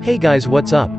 Hey guys what's up?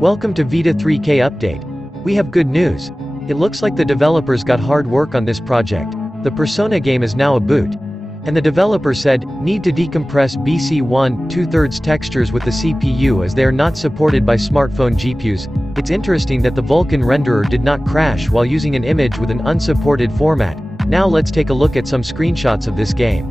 Welcome to Vita 3K update. We have good news. It looks like the developers got hard work on this project. The Persona game is now a boot. And the developer said, need to decompress BC1 2-thirds textures with the CPU as they are not supported by smartphone GPUs. It's interesting that the Vulkan renderer did not crash while using an image with an unsupported format. Now let's take a look at some screenshots of this game.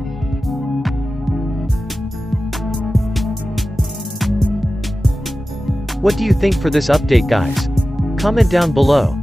What do you think for this update guys? Comment down below.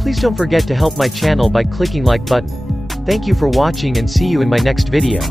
Please don't forget to help my channel by clicking like button. Thank you for watching and see you in my next video.